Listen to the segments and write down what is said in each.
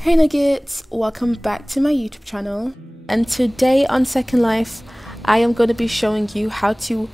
Hey Nuggets, welcome back to my YouTube channel. And today on Second Life, I am going to be showing you how to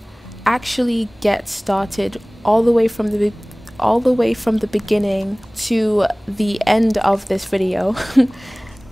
actually get started all the way from the all the way from the beginning to the end of this video.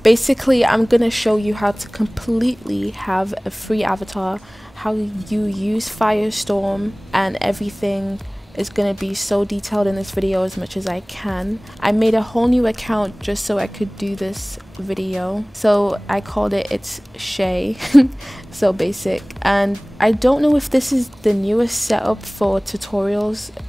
Basically, I'm going to show you how to completely have a free avatar, how you use Firestorm and everything is going to be so detailed in this video as much as I can. I made a whole new account just so I could do this video. So I called it It's Shay. so basic. And I don't know if this is the newest setup for tutorials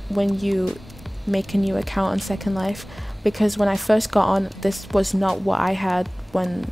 when you make a new account on Second Life because when I first got on this was not what I had when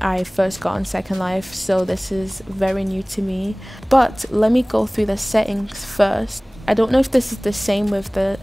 I first got on Second Life so this is very new to me but let me go through the settings first I don't know if this is the same with the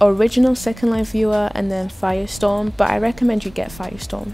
original Second Life viewer and then Firestorm, but I recommend you get Firestorm.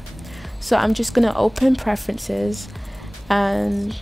So I'm just going to open preferences and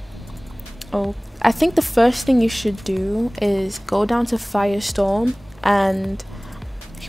oh, I think the first thing you should do is go down to Firestorm and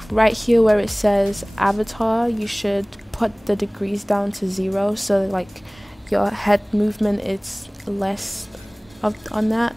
right here where it says avatar, you should put the degrees down to zero so like your head movement is less of on that.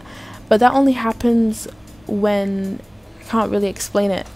But that only happens when I can't really explain it.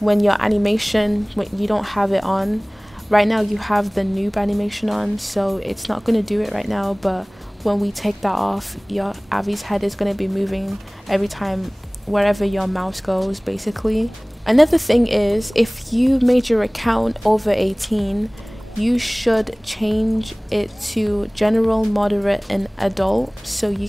When your animation when you don't have it on right now you have the noob animation on so it's not going to do it right now but when we take that off your Avi's head is going to be moving every time wherever your mouse goes basically. Another thing is if you made your account over 18 you should change it to general moderate and adult so you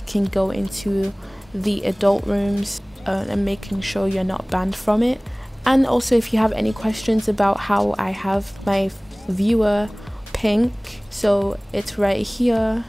can go into the adult rooms uh, and making sure you're not banned from it. And also, if you have any questions about how I have my viewer pink, so it's right here.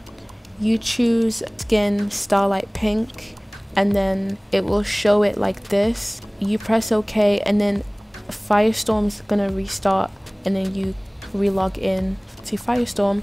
You choose skin starlight pink, and then it will show it like this. You press OK, and then Firestorm's gonna restart, and then you relog in to Firestorm,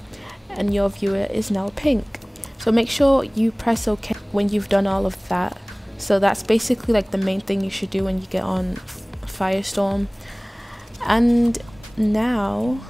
and your viewer is now pink. So make sure you press OK when you've done all of that so that's basically like the main thing you should do when you get on Firestorm. And now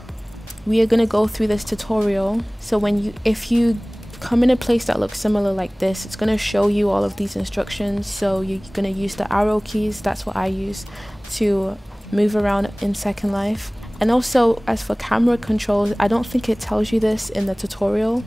we are going to go through this tutorial. So when you if you come in a place that looks similar like this, it's going to show you all of these instructions. So you're going to use the arrow keys, that's what I use to move around in Second Life. And also as for camera controls, I don't think it tells you this in the tutorial,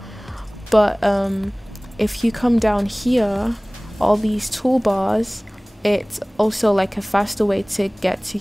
but um, if you come down here all these toolbars it's also like a faster way to get to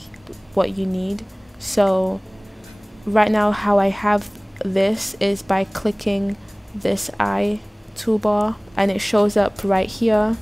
what you need. So right now how I have this is by clicking this eye toolbar and it shows up right here.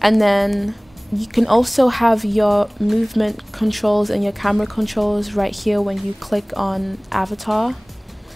And then you can also have your movement controls and your camera controls right here when you click on avatar.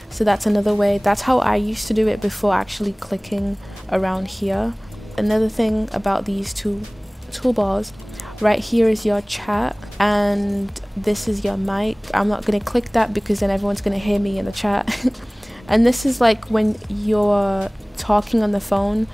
So that's another way. That's how I used to do it before actually clicking around here another thing about these two toolbars. Right here is your chat and this is your mic. I'm not going to click that because then everyone's going to hear me in the chat. And this is like when you're talking on the phone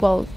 well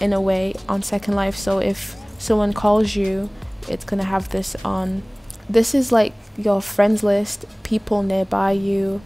in a way on second life. So if someone calls you it's going to have this on. This is like your friends list people nearby you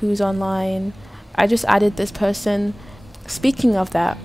who's online. I just added this person. Speaking of that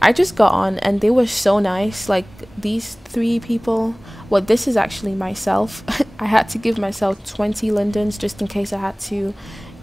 I just got on and they were so nice. Like these three people, well, this is actually myself. I had to give myself 20 lindens just in case I had to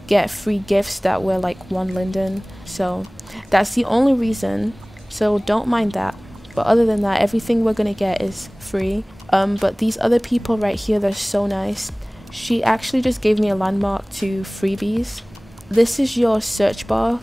get free gifts that were like one linden. So that's the only reason. So don't mind that. But other than that, everything we're going to get is free. Um, but these other people right here, they're so nice. She actually just gave me a landmark to freebies. This is your search bar.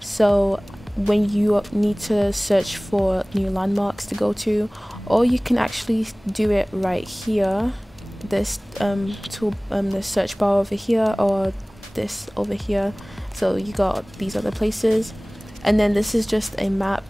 So when you need to search for new landmarks to go to or you can actually do it right here. This um, tool um, the search bar over here or this over here. So you got these other places. And then this is just a map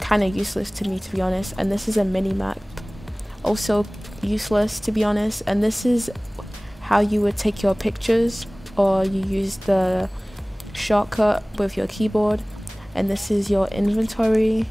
kind of useless to me to be honest. And this is a mini map. Also useless to be honest. And this is how you would take your pictures or you use the shortcut with your keyboard and this is your inventory.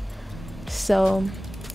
So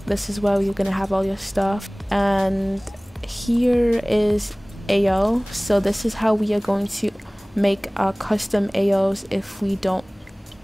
this is where you're gonna have all your stuff. And here is AO so this is how we are going to make our custom AOs if we don't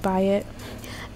buy it.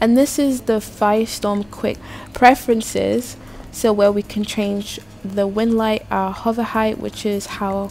And this is the Firestorm quick preferences. So where we can change the WindLight our hover height which is how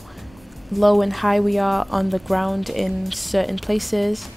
low and high we are on the ground in certain places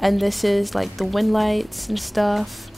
and this is like the WindLights and stuff.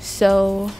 So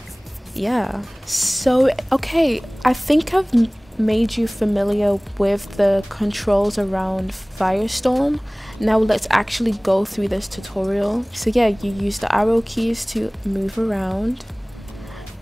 yeah. So okay i think i've made you familiar with the controls around firestorm. Now let's actually go through this tutorial. So yeah you use the arrow keys to move around.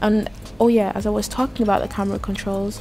And oh yeah as i was talking about the camera controls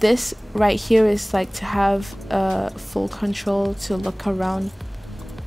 this right here is like to have uh, full control to look around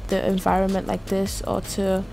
the environment like this or to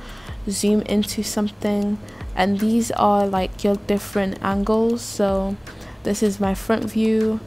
zoom into something. And these are like your different angles. So this is my front view.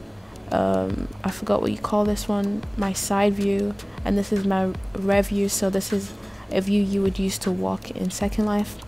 Um, I forgot what you call this one. My side view. And this is my rear view. So this is a view you would use to walk in Second Life.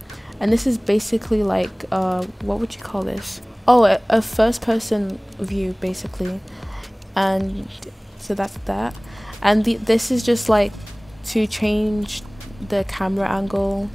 And this is basically like uh, what would you call this? Oh a, a first person view basically. And so that's that. And the, this is just like to change the camera angle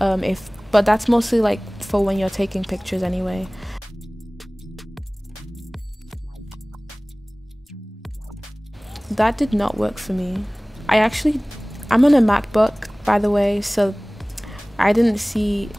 um if but that's mostly like for when you're taking pictures anyway. That did not work for me. I actually i'm on a macbook by the way so i didn't see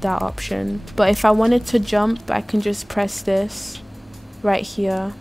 that option. But if I wanted to jump I can just press this right here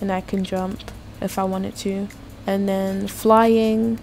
and I can jump if I wanted to. And then flying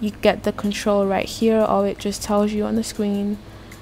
you get the control right here or it just tells you on the screen.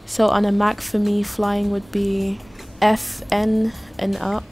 So on a Mac for me flying would be FN and up.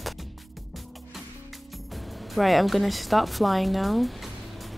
Right I'm gonna stop flying now.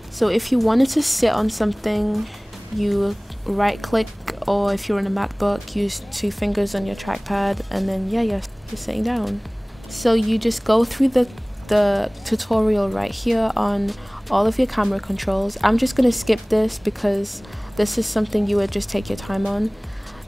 So if you wanted to sit on something you right click or if you're on a MacBook use two fingers on your trackpad and then yeah you're, you're sitting down. So you just go through the the tutorial right here on all of your camera controls. I'm just gonna skip this because this is something you would just take your time on.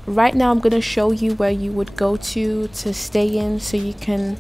Right now I'm gonna show you where you would go to to stay in so you can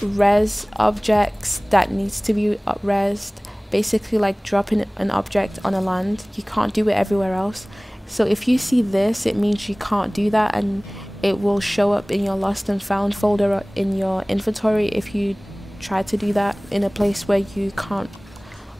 res objects that needs to be resed basically like dropping an object on a land. You can't do it everywhere else. So if you see this it means you can't do that and it will show up in your lost and found folder in your inventory if you try to do that in a place where you can't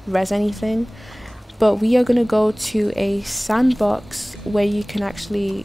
res anything but we are going to go to a sandbox where you can actually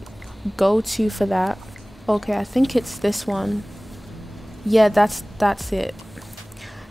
go to for that okay i think it's this one yeah that's that's it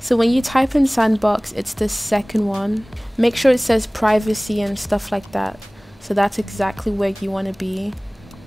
so when you type in sandbox, it's the second one. Make sure it says privacy and stuff like that. So that's exactly where you want to be.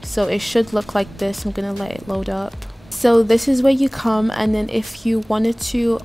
So it should look like this. I'm to let it load up. So this is where you come and then if you wanted to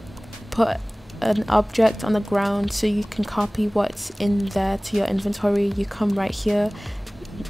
put an object on the ground so you can copy what's in there to your inventory, you come right here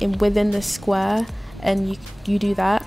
in within the square and you, you do that.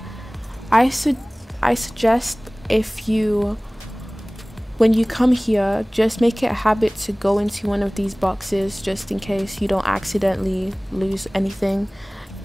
I, su I suggest if you when you come here just make it a habit to go into one of these boxes just in case you don't accidentally lose anything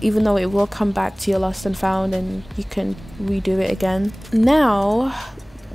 even though it will come back to your lost and found and you can redo it again. Now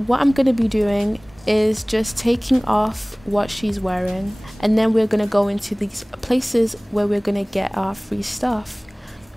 what i'm going to be doing is just taking off what she's wearing and then we're going to go into these places where we're going to get our free stuff.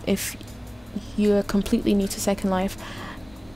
If you're completely new to second life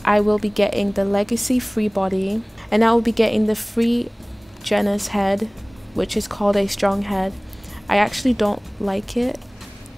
i will be getting the legacy free body and I will be getting the free Genus head which is called a strong head. I actually don't like it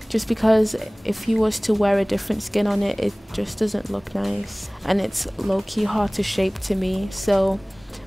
just because if you was to wear a different skin on it it just doesn't look nice. And it's low-key hard to shape to me. So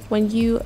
when you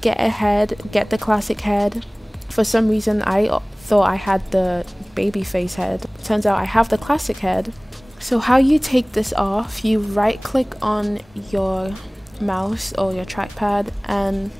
get a head get the classic head for some reason I thought I had the baby face head. Turns out I have the classic head. So how you take this off you right click on your mouse or your trackpad and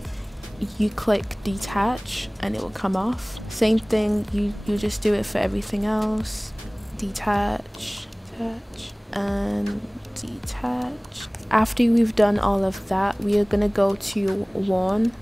you click detach and it will come off. Same thing you you just do it for everything else. Detach detach and detach. After we've done all of that we are going to go to worn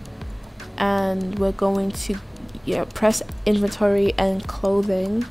and we're going to yeah press inventory and clothing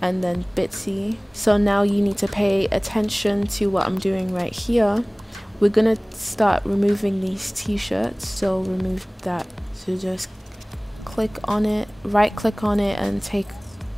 and then bitsy. So now you need to pay attention to what i'm doing right here we're gonna start removing these t-shirts so remove that. So just click on it right click on it and take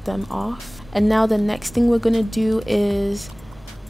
them off. And now the next thing we're gonna do is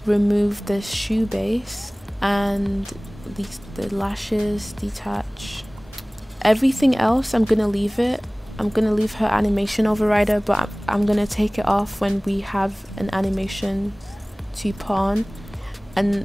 remove this shoe base and these the lashes detach everything else. I'm gonna leave it. I'm gonna leave her animation overrider but i'm gonna take it off when we have an animation to pawn and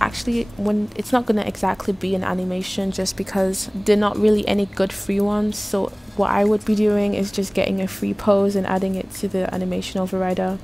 actually when it's not going to exactly be an animation just because they're not really any good free ones. So what I would be doing is just getting a free pose and adding it to the animation overrider.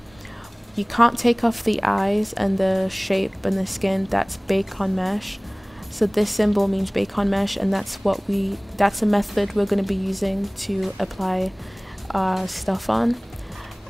You can't take off the eyes and the shape and the skin. That's bake on mesh. So this symbol means bake on mesh and that's what we that's a method we're going to be using to apply uh, stuff on.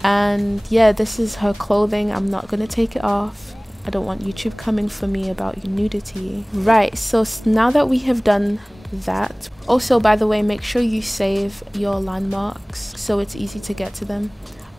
And yeah this is her clothing. I'm not going to take it off I don't want YouTube coming for me about nudity. Right, so now that we have done that, also by the way, make sure you save your landmarks so it's easy to get to them.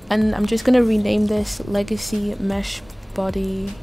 And I'm just going to rename this Legacy Mesh Body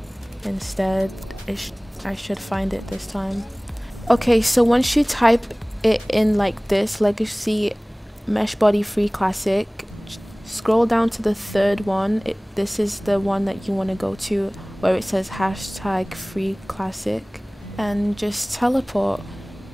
instead. Sh I should find it this time. Okay, so once you type it in like this, Legacy Mesh Body Free Classic, scroll down to the third one. It, this is the one that you want to go to where it says hashtag free classic and just teleport.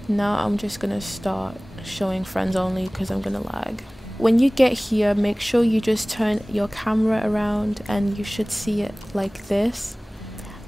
Now I'm just gonna start showing friends only because I'm gonna lag. When you get here, make sure you just turn your camera around and you should see it like this.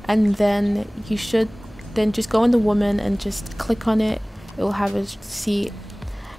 And then you should then just go on the woman and just click on it. It will have a seat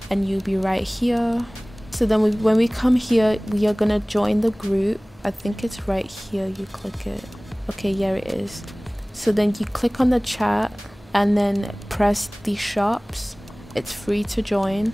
and you'll be right here. So then we, when we come here, we are gonna join the group. I think it's right here, you click it okay yeah it is. So then you click on the chat and then press the shops. It's free to join.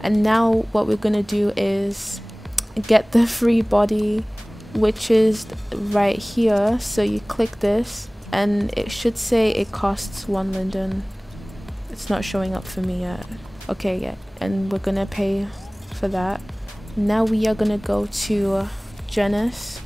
And now what we're gonna do is get the free body which is right here. So you click this and it should say it costs one linden. It's not showing up for me yet. Okay yeah and we're gonna pay for that. Now we are gonna go to Genus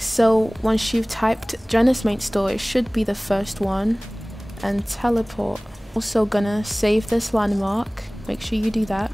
so once you've typed Genus Main Store, it should be the first one and teleport. Also gonna save this landmark, make sure you do that,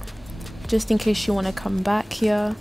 just in case you want to come back here.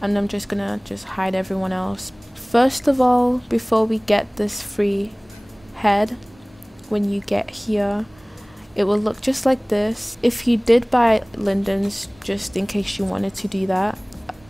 And I'm just gonna just hide everyone else. First of all, before we get this free head, when you get here, it will look just like this. If you did buy Linden's, just in case you wanted to do that,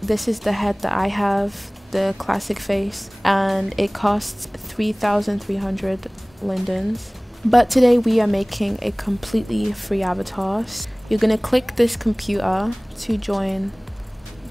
this is the head that I have the classic face and it costs 3,300 lindens. But today we are making a completely free avatar. You're to click this computer to join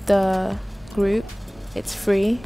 the group. It's free.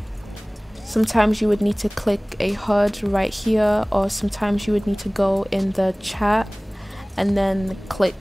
Sometimes you would need to click a HUD right here or sometimes you would need to go in the chat and then click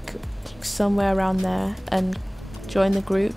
somewhere around there and join the group.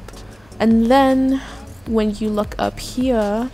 And then when you look up here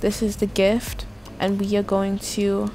this is the gift and we are going to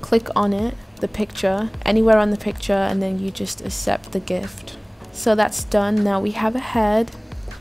click on it the picture anywhere on the picture and then you just accept the gift. So that's done. Now we have a head.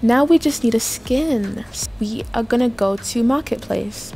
Now we just need a skin. We are gonna go to marketplace.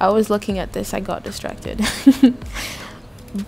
I was looking at this. I got distracted.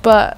But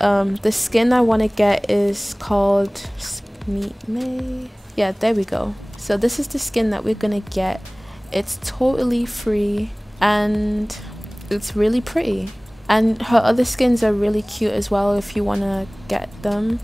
um, the skin i want to get is called meet me yeah there we go so this is the skin that we're gonna get. It's totally free and it's really pretty. And her other skins are really cute as well if you want to get them.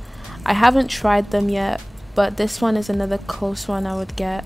I haven't tried them yet but this one is another close one i would get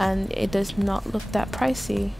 and it does not look that pricey.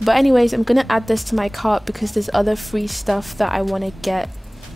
But anyways i'm gonna add this to my cart because there's other free stuff that i want to get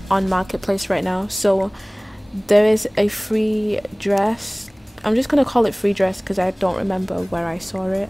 on marketplace right now. So there is a free dress I'm just gonna call it free dress because I don't remember where I saw it.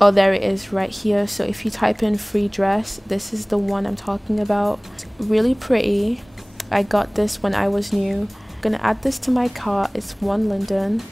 Oh there it is right here. So if you type in free dress this is the one I'm talking about. Really pretty. I got this when I was new. I'm gonna add this to my cart. It's one linden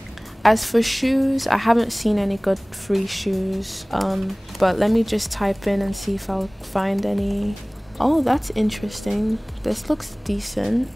as for shoes I haven't seen any good free shoes um but let me just type in and see if I'll find any. Oh that's interesting. This looks decent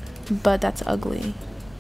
but that's ugly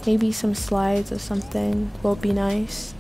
maybe some slides or something will be nice.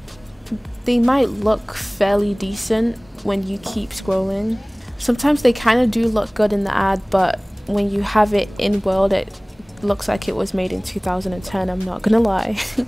They might look fairly decent when you keep scrolling. Sometimes they kind of do look good in the ad but when you have it in world it looks like it was made in 2010 i'm not gonna lie.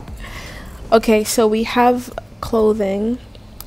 Okay so we have clothing.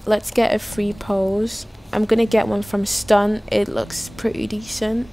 Let's get a free pose. I'm gonna get one from stun it looks pretty decent.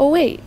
Oh wait.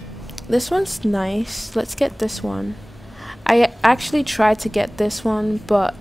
This one's nice. Let's get this one i actually tried to get this one but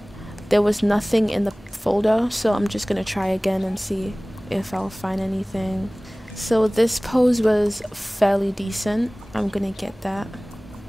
there was nothing in the folder so i'm just gonna try again and see if i'll find anything so this pose was fairly decent i'm gonna get that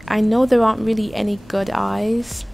I know there aren't really any good eyes.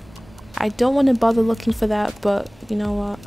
I don't want to bother looking for that, but you know what?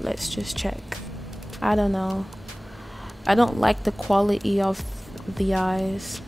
Let's just check. I don't know. I don't like the quality of the eyes.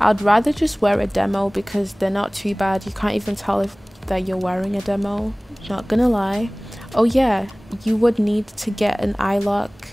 I'd rather just wear a demo because they're not too bad. You can't even tell if that you're wearing a demo. Not gonna lie. Oh yeah, you would need to get an eye lock,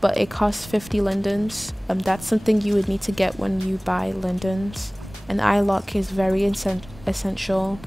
but it costs 50 lindens. Um, that's something you would need to get when you buy lindens an eye lock is very essential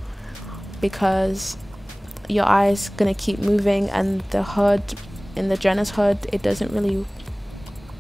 because your eyes gonna keep moving and the HUD in the Genus HUD it doesn't really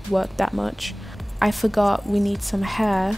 work that much I forgot we need some hair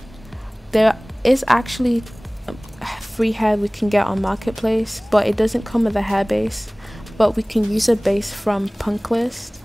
there is actually uh, free hair we can get on marketplace but it doesn't come with a hair base. But we can use a base from Punklist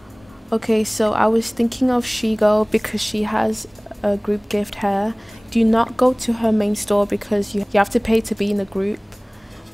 okay so I was thinking of Shigo because she has a group gift hair. Do not go to her main store because you, you have to pay to be in the group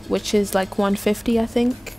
which is like 150 I think.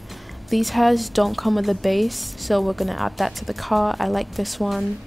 These hairs don't come with a base so we're gonna add that to the cart. I like this one.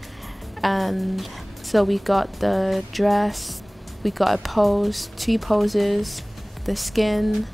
And so we got the dress we got a pose two poses the skin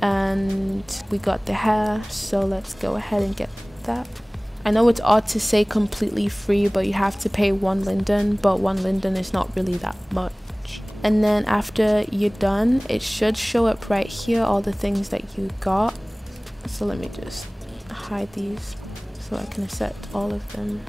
and we got the hair so let's go ahead and get that I know it's odd to say completely free, but you have to pay one linden, but one linden is not really that much. And then after you're done, it should show up right here, all the things that you got. So let me just hide these so I can accept all of them.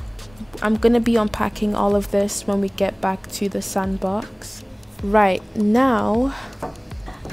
I'm to be unpacking all of this when we get back to the sandbox. Right, now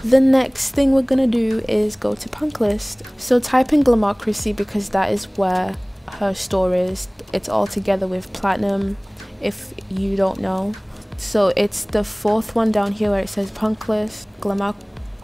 the next thing we're gonna do is go to Punklist. So type in Glamocracy because that is where her store is. It's all together with Platinum, if you don't know. So it's the fourth one down here where it says Punklist, Glamoc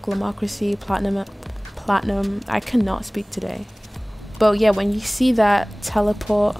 Glamocracy, Platinum, Platinum. I cannot speak today. But yeah, when you see that, teleport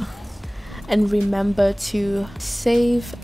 and remember to save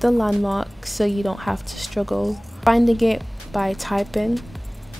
the landmark so you don't have to struggle. Finding it by typing.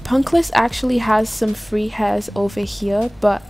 Punklist actually has some free hairs over here, but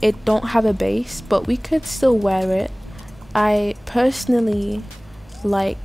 it don't have a base but we could still wear it. I personally like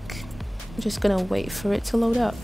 just gonna wait for it to load up.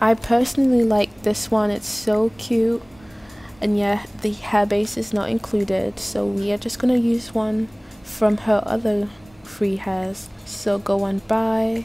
I personally like this one it's so cute. And yeah the hair base is not included so we are just gonna use one from her other free has. so go on buy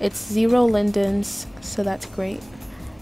it's zero lindens so that's great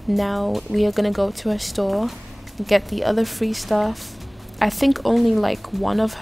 now we are gonna go to a store and get the other free stuff I think only like one of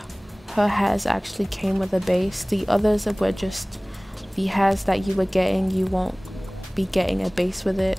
her hairs actually came with a base. The others were just the hairs that you were getting. You won't be getting a base with it.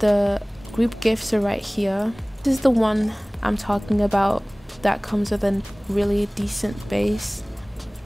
The group gifts are right here. This is the one I'm talking about that comes with a really decent base.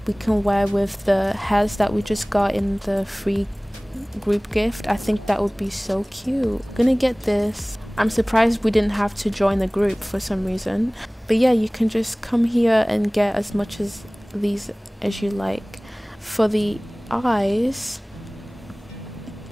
We can wear with the hairs that we just got in the free group gift. I think that would be so cute. Gonna get this. I'm surprised we didn't have to join the group for some reason but yeah you can just come here and get as much as these as you like for the eyes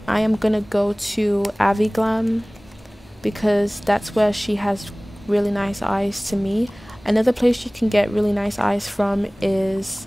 I am gonna go to Aviglam because that's where she has really nice eyes to me another place you can get really nice eyes from is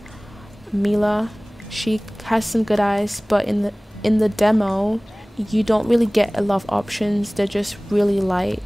Mila she has some good eyes but in the in the demo you don't really get a lot of options. They're just really light.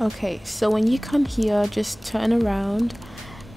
Okay so when you come here just turn around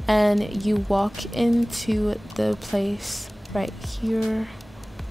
and you walk into the place right here.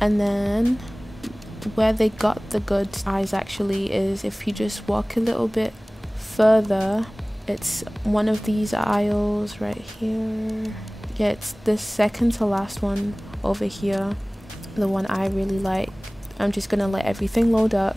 And then where they got the good eyes actually is if you just walk a little bit further it's one of these aisles right here yeah it's the second to last one over here the one I really like. I'm just gonna let everything load up.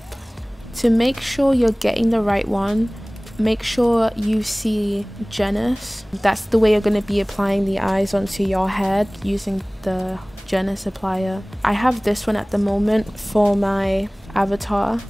To make sure you're getting the right one make sure you see Genus. That's the way you're to be applying the eyes onto your head using the Genus applier. I have this one at the moment for my avatar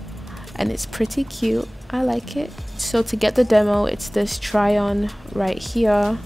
and it's pretty cute. I like it. So to get the demo it's this try on right here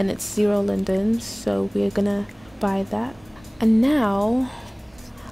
and it's zero lindens so we're gonna buy that. And now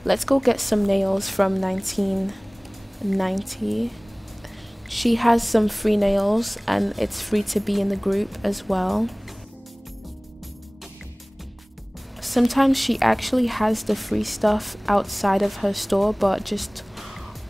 let's go get some nails from 1990 she has some free nails and it's free to be in the group as well. Sometimes she actually has the free stuff outside of her store but just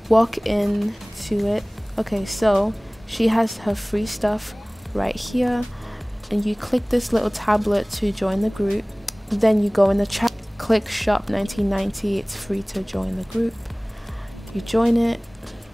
walk in to it. Okay so she has her free stuff right here and you click this little tablet to join the group then you go in the chat click shop 1990 it's free to join the group. You join it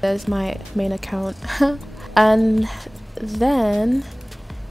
there's my main account. And then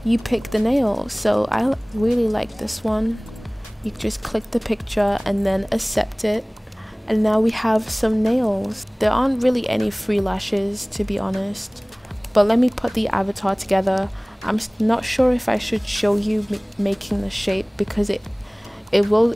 you pick the nail. So I really like this one. You just click the picture and then accept it. And now we have some nails. There aren't really any free lashes to be honest. But let me put the avatar together I'm not sure if I should show you making the shape because it it will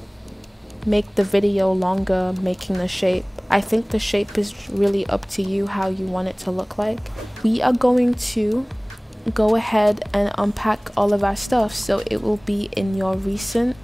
make the video longer making the shape. I think the shape is really up to you how you want it to look like. We are going to go ahead and unpack all of our stuff so it will be in your recent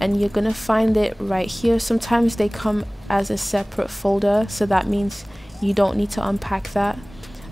and you're gonna find it right here. Sometimes they come as a separate folder so that means you don't need to unpack that.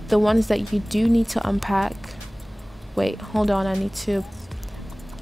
The ones that you do need to unpack wait hold on I need to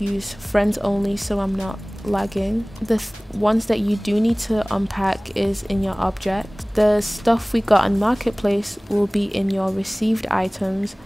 use friends only so I'm not lagging. The ones that you do need to unpack is in your object. The stuff we got on marketplace will be in your received items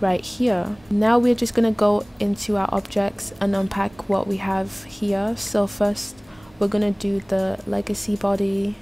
right here. Now we're just going to go into our objects and unpack what we have here. So first we're going to do the legacy body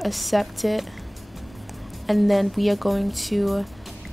accept it and then we are going to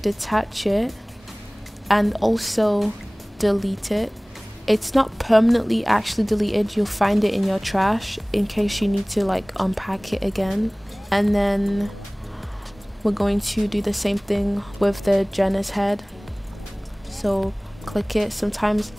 detach it and also delete it. It's not permanently actually deleted. You'll find it in your trash in case you need to like unpack it again. And then we're going to do the same thing with the Genus head. So click it. Sometimes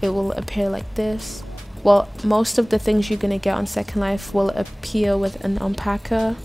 it will appear like this. Well most of the things you're gonna get on Second Life will appear with an unpacker.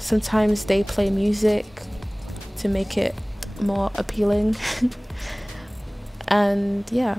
Sometimes they play music to make it more appealing and yeah.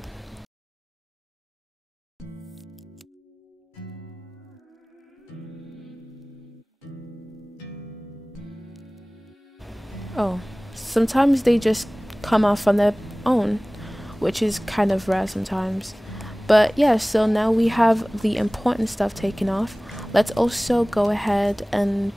Oh sometimes they just come off on their own which is kind of rare sometimes. But yeah so now we have the important stuff taken off. Let's also go ahead and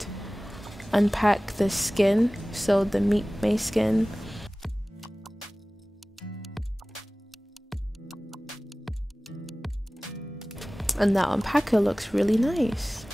unpack the skin. So the meat may skin and that unpacker looks really nice.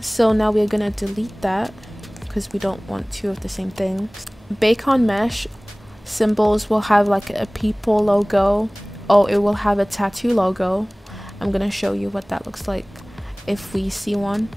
So now we're gonna delete that because we don't want two of the same thing. Bake on mesh symbols will have like a people logo. Oh it will have a tattoo logo. I'm gonna show you what that looks like if we see one.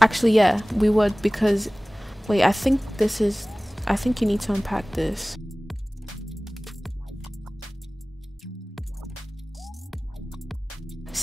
Actually yeah we would because wait i think this is i think you need to unpack this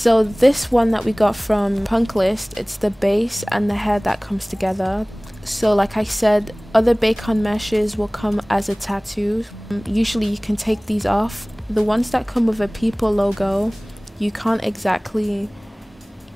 so this one that we got from Punklist, it's the base and the head that comes together. So like I said other bake on meshes will come as a tattoo. Um, usually you can take these off. The ones that come with a people logo you can't exactly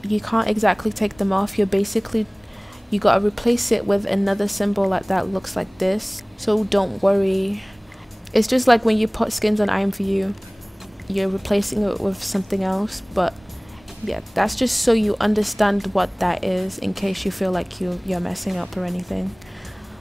you can't exactly take them off. You're basically you gotta replace it with another symbol like that looks like this. So don't worry. It's just like when you put skins on IMVU you're replacing it with something else but yeah that's just so you understand what that is in case you feel like you you're messing up or anything.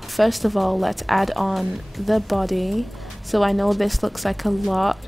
First of all let's add on the body. So I know this looks like a lot.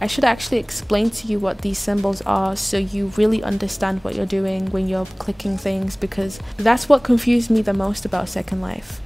I should actually explain to you what these symbols are so you really understand what you're doing when you're clicking things because that's what confused me the most about Second Life.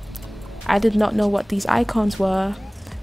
I did not know what these icons were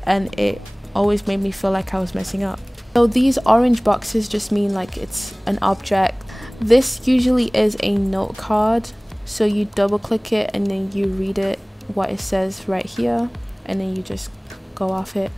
and it always made me feel like I was messing up so these orange boxes just mean like it's an object. This usually is a note card. So you double click it and then you read it what it says right here and then you just go off it.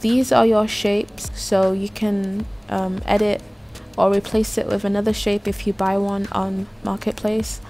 These are your shapes so you can um, edit or replace it with another shape if you buy one on marketplace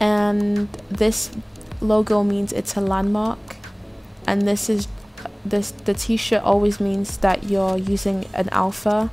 and this logo means it's a landmark and this is this the t-shirt always means that you're using an alpha.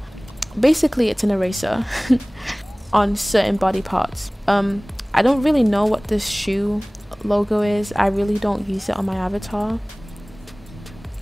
Basically it's an eraser on certain body parts. Um i don't really know what this shoe logo is. I really don't use it on my avatar.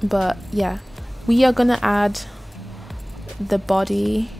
But yeah. We are gonna add the body.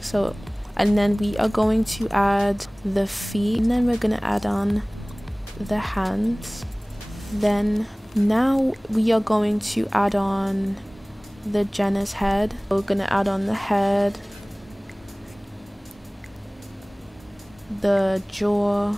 So and then we are going to add the feet. And then we're gonna add on the hands. Then now we are going to add on the Genus head. We're gonna add on the head the jaw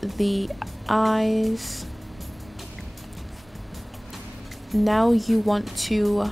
the eyes. Now you want to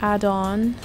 add on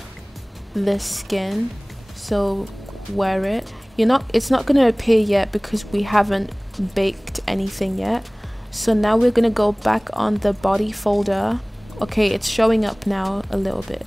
the skin so wear it. You're not it's not going to appear yet because we haven't baked anything yet. So now we're to go back on the body folder. Okay it's showing up now a little bit.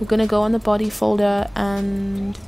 We're to go on the body folder and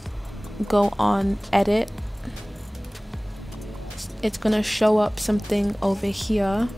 go on edit. It's to show up something over here.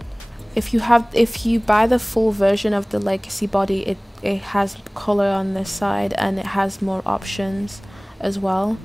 If you have if you buy the full version of the legacy body it it has color on this side and it has more options as well.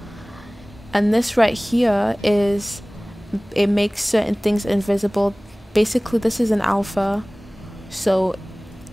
And this right here is it makes certain things invisible. Basically this is an alpha. So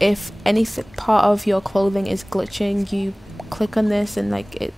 if any part of your clothing is glitching you click on this and like it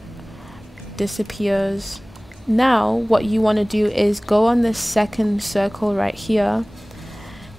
disappears. Now what you want to do is go on this second circle right here.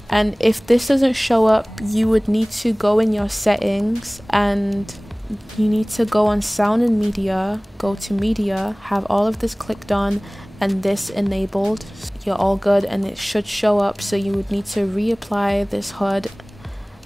And if this doesn't show up you would need to go in your settings and you need to go on sound and media go to media have all of this clicked on and this enabled you're all good and it should show up so you would need to reapply this HUD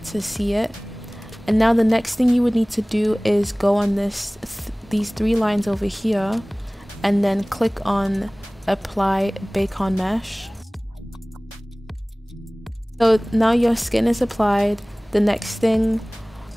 to see it and now the next thing you would need to do is go on this th these three lines over here and then click on apply bakes on mesh so now your skin is applied. The next thing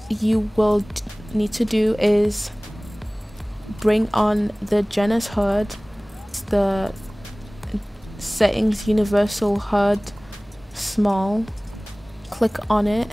you will need to do is bring on the Genus HUD, the settings universal HUD small, click on it,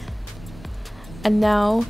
and now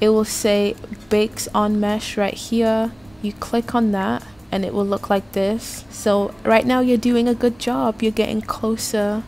it will say bakes on mesh right here. You click on that and it will look like this. So right now you're doing a good job. You're getting closer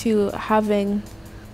to having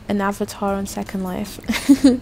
an avatar on Second Life.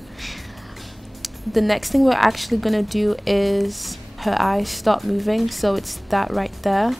the next thing we're actually going to do is her eyes stop moving so it's that right there.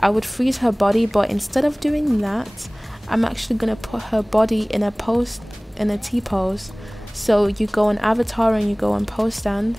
I would freeze her body but instead of doing that I'm actually to put her body in a post in a T-pose. So you go on avatar and you go on pose stand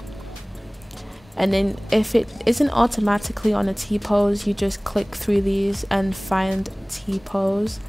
and then if it isn't automatically on a T-pose you just click through these and find T-pose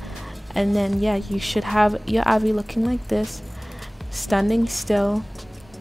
and then yeah you should have your Avi looking like this standing still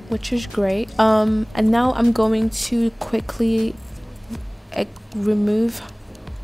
which is great. Um and now I'm going to quickly remove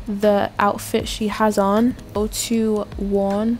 the outfit she has on. Go to worn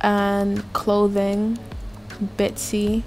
and clothing bitsy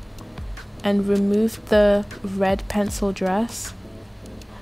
and remove the red pencil dress.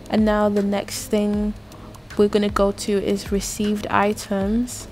And now the next thing we're gonna go to is received items.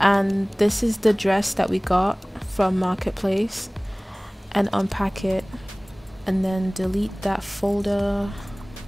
And this is the dress that we got from marketplace and unpack it and then delete that folder.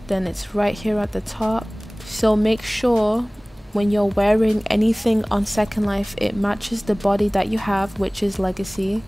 Then it's right here at the top. So make sure when you're wearing anything on second life it matches the body that you have which is legacy.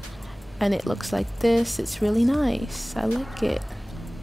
And it looks like this. It's really nice. I like it.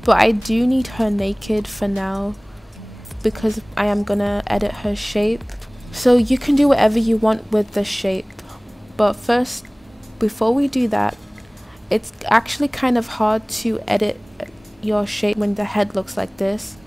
But i do need her naked for now because i am gonna edit her shape. So you can do whatever you want with the shape. But first, before we do that, it's actually kind of hard to edit your shape when the head looks like this.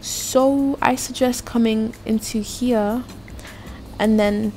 So I suggest coming into here and then,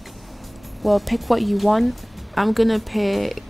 well, pick what you want. I'm gonna pick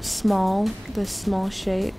small, the small shape.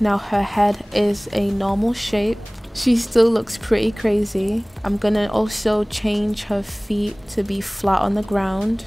Now her head is a normal shape she still looks pretty crazy. I'm gonna also change her feet to be flat on the ground.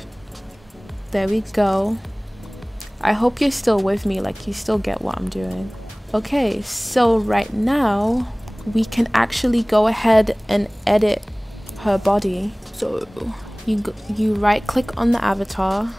There we go. I hope you're still with me, like you still get what I'm doing. Okay, so right now we can actually go ahead and edit her body. So you you right click on the avatar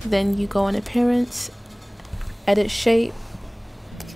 then you go on appearance edit shape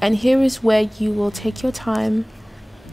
and here is where you will take your time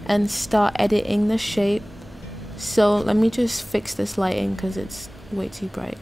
and start editing the shape so let me just fix this lighting because it's way too bright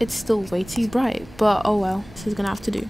it's still way too bright but oh well this is gonna have to do.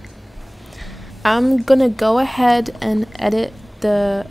I'm gonna go ahead and edit the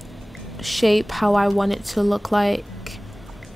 shape how I want it to look like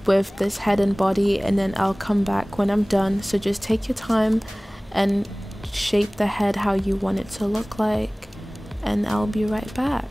with this head and body and then I'll come back when I'm done. So just take your time and shape the head how you want it to look like and I'll be right back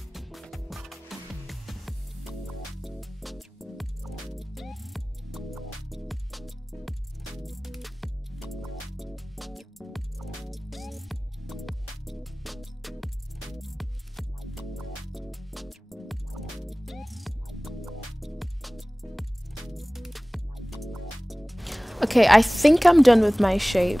Okay, I think I'm done with my shape.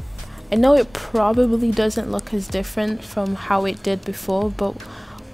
I know it probably doesn't look as different from how it did before, but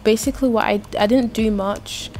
basically what I, I didn't do much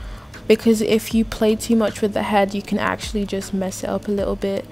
because if you play too much with the head, you can actually just mess it up a little bit.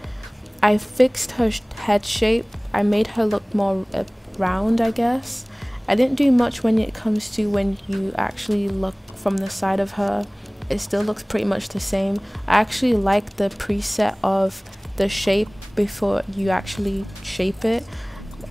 I fixed her head shape. I made her look more uh, round, I guess. I didn't do much when it comes to when you actually look from the side of her. It still looks pretty much the same. I actually like the preset of the shape before you actually shape it.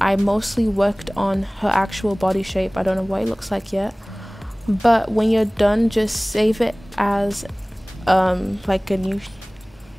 I mostly worked on her actual body shape. I don't know what it looks like yet. But when you're done, just save it as um, like a new,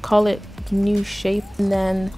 call it new shape. And then,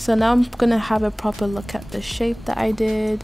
so now I'm gonna have a proper look at the shape that I did.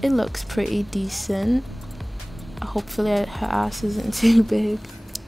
It looks pretty decent. Hopefully her ass isn't too big.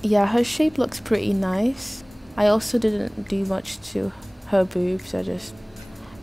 Yeah, her shape looks pretty nice. I also didn't do much to her boobs. I just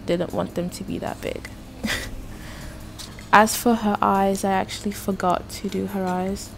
didn't want them to be that big. As for her eyes, I actually forgot to do her eyes.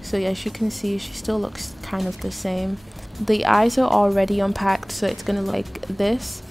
So as you can see, she still looks kind of the same. The eyes are already unpacked, so it's gonna look like this.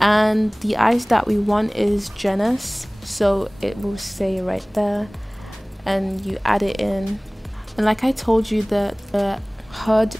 And the eyes that we want is Genus, so it will stay right there. And you add it in. And like I told you, the, the HUD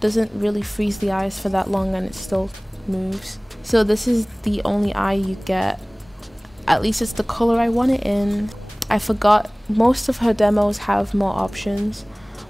doesn't really freeze the eyes for that long and it still moves. So this is the only eye you get. At least it's the color I want it in. I forgot most of her demos have more options.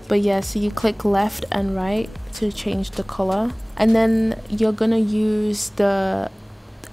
But yeah, so you click left and right to change the color. And then you're gonna use the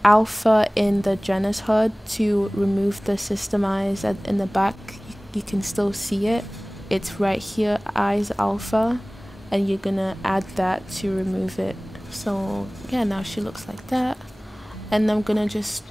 alpha in the Genus HUD to remove the system eyes in the back. You can still see it. It's right here, eyes alpha. And you're gonna add that to remove it so yeah now she looks like that and I'm gonna just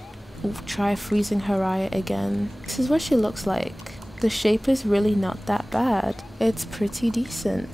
try freezing her eye again this is what she looks like the shape is really not that bad it's pretty decent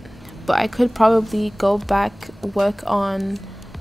but I could probably go back work on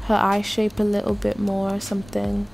her eye shape a little bit more or something.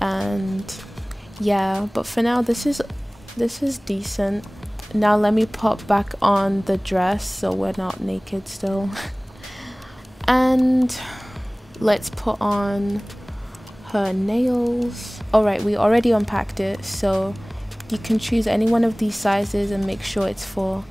And yeah but for now this is this is decent. Now let me pop back on the dress so we're not naked still. And let's put on her nails. Alright we already unpacked it so you can choose any one of these sizes and make sure it's for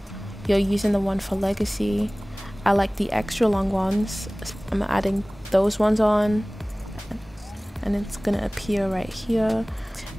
you're using the one for legacy. I like the extra long ones. I'm adding those ones on. And it's gonna appear right here.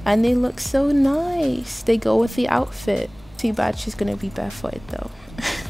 And they look so nice. They go with the outfit. Too bad she's gonna be barefooted though.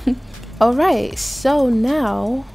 Alright, so now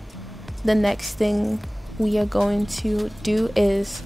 the next thing we are going to do is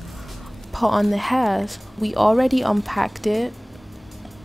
put on the hairs. We already unpacked it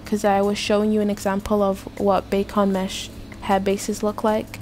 because I was showing you an example of what bake on mesh hair bases look like.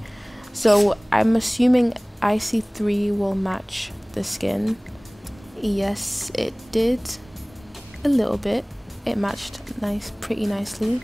So I'm assuming IC3 will match the skin. Yes, it did a little bit. It matched nice, pretty nicely.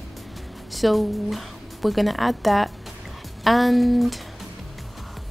So we're gonna add that and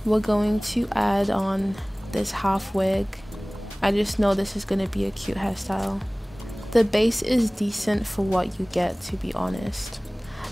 we're going to add on this half wig I just know this is going to be a cute hairstyle the base is decent for what you get to be honest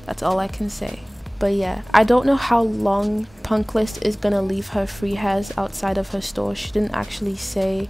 that's all I can say but yeah I don't know how long Punklist is gonna leave her free hairs outside of her store. She didn't actually say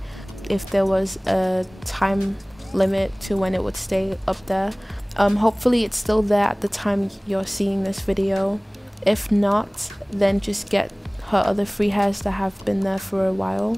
if there was a time limit to when it would stay up there. Um, hopefully it's still there at the time you're seeing this video. If not, then just get her other free hairs that have been there for a while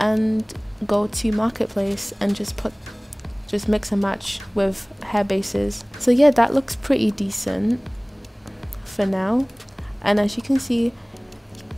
and go to marketplace and just put just mix and match with hair bases. So yeah that looks pretty decent for now and as you can see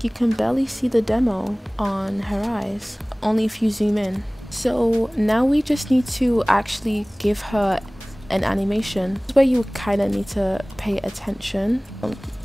you can barely see the demo on her eyes only if you zoom in. So now we just need to actually give her an animation. This is where you kind of need to pay attention.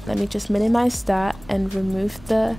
Let me just minimize that and remove the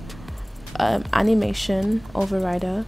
um, animation overrider.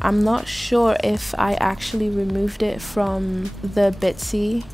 I'm not sure if I actually removed it from the Bitsy.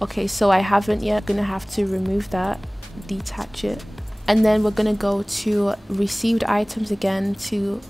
Okay so I haven't yet. Gonna have to remove that detach it and then we're gonna go to received items again to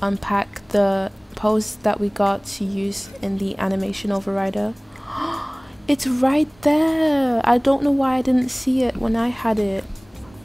unpack the pose that we got to use in the animation overrider it's right there I don't know why I didn't see it when I had it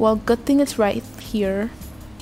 well, good thing it's right here.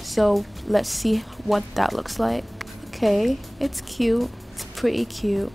So let's see what that looks like. Okay, it's cute. It's pretty cute.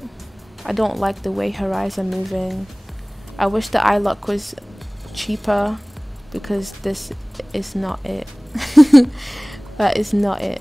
I don't like the way her eyes are moving. I wish the eye lock was cheaper because this is not it. that is not it.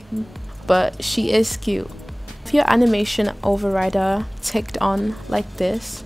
But she is cute. If your animation overrider ticked on like this,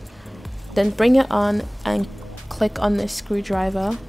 then bring it on and click on this screwdriver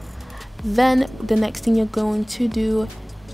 then the next thing you're going to do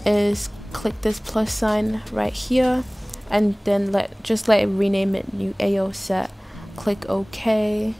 is click this plus sign right here and then let just let it rename it new AO set click OK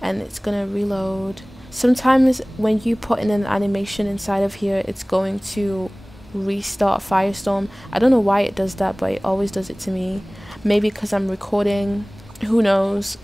and it's gonna reload sometimes when you put in an animation inside of here it's going to restart Firestorm I don't know why it does that but it always does it to me maybe because I'm recording who knows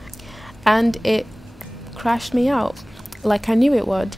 and it crashed me out like I knew it would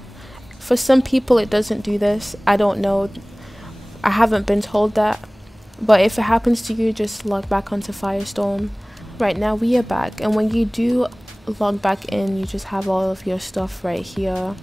for some people, it doesn't do this. I don't know. I haven't been told that. But if it happens to you, just log back onto Firestorm. Right now, we are back. And when you do log back in, you just have all of your stuff right here.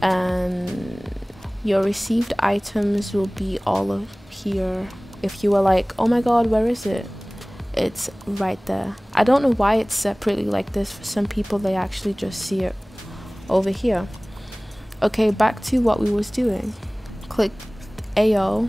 And your received items will be all of here. If you were like, oh my god, where is it? It's right there. I don't know why it's separately like this. For some people, they actually just see it over here okay back to what we was doing click AO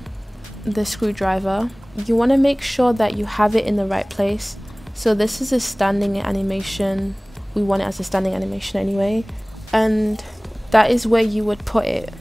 the screwdriver you want to make sure that you have it in the right place so this is a standing animation we want it as a standing animation anyway. And that is where you would put it.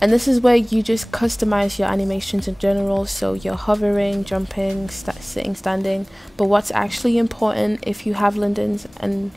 And this is where you just customize your animations in general. So you're hovering jumping st sitting standing. But what's actually important if you have lindens and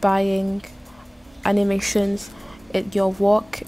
buying animations it your walk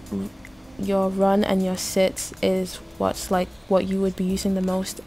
your run and your sits is what's like what you would be using the most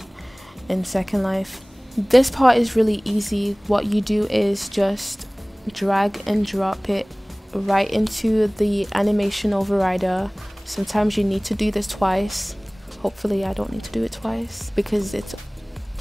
in second life this part is really easy. What you do is just drag and drop it right into the animation overrider. Sometimes you need to do this twice. Hopefully I don't need to do it twice because it's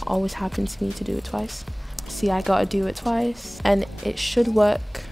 always happened to me to do it twice. See I gotta do it twice and it should work.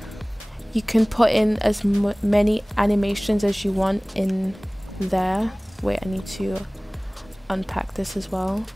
You can put in as many animations as you want in there. Wait I need to unpack this as well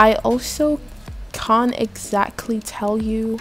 I also can't exactly tell you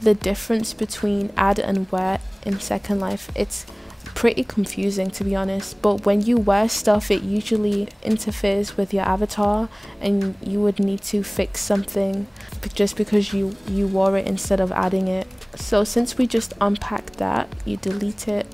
the difference between add and wear in Second Life. It's pretty confusing to be honest. But when you wear stuff it usually interferes with your avatar and you would need to fix something just because you you wore it instead of adding it. So since we just unpacked that you delete it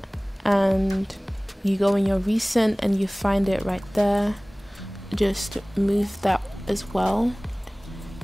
and you go in your recent and you find it right there. Just move that as well.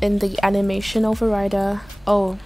In the animation overrider oh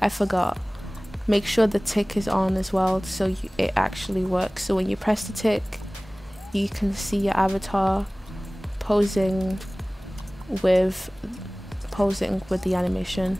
I forgot. Make sure the tick is on as well so you, it actually works. So when you press the tick you can see your avatar posing with posing with the animation.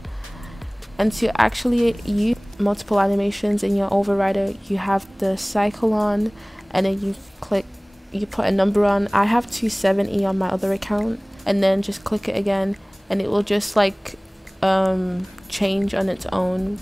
And to actually use multiple animations in your overrider you have the cycle on and then you click you put a number on I have 270 on my other account and then just click it again and it will just like um, change on its own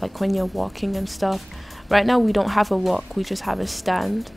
like when you're walking and stuff. Right now we don't have a walk we just have a stand.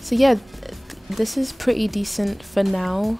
So yeah this is pretty decent for now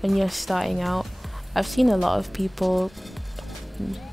when you're starting out. I've seen a lot of people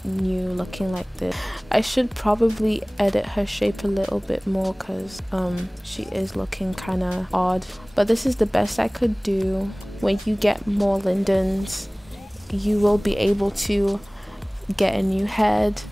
new looking like this. I should probably edit her shape a little bit more because um, she is looking kind of odd. But this is the best I could do. When you get more lindens you will be able to get a new head.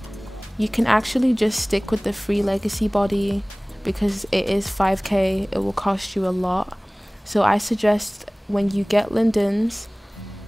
You can actually just stick with the free legacy body because it is 5k it will cost you a lot. So I suggest when you get lindens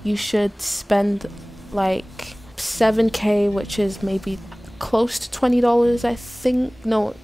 you should spend like 7k which is maybe close to $20 I think. No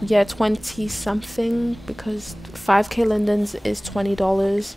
yeah 20 something because 5k lindens is $20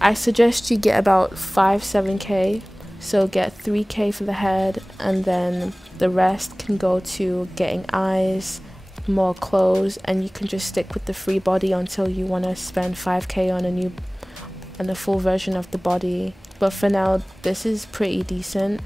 I suggest you get about 5 7k so get 3k for the head and then the rest can go to getting eyes more clothes and you can just stick with the free body until you want to spend 5k on a new and a full version of the body but for now this is pretty decent.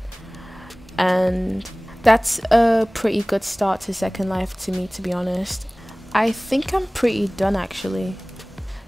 And that's a pretty good start to second life to me to be honest. I think i'm pretty done actually.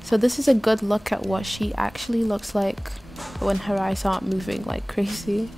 So this is a good look at what she actually looks like when her eyes aren't moving like crazy.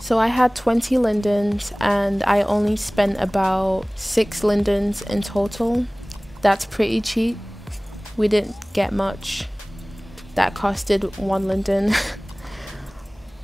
So i had 20 lindens and i only spent about six lindens in total. That's pretty cheap. We didn't get much. That costed one linden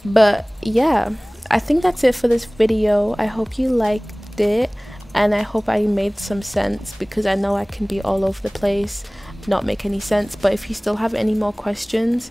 but yeah i think that's it for this video. I hope you liked it and i hope i made some sense because i know i can be all over the place not make any sense. But if you still have any more questions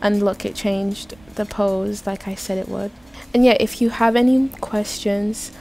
and look it changed the pose like i said it would. And yeah if you have any questions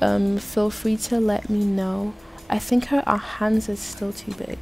um feel free to let me know. I think her our hands are still too big.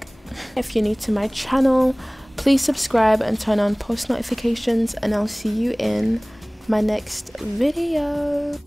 If you're new to my channel Please subscribe and turn on post notifications and I'll see you in my next video.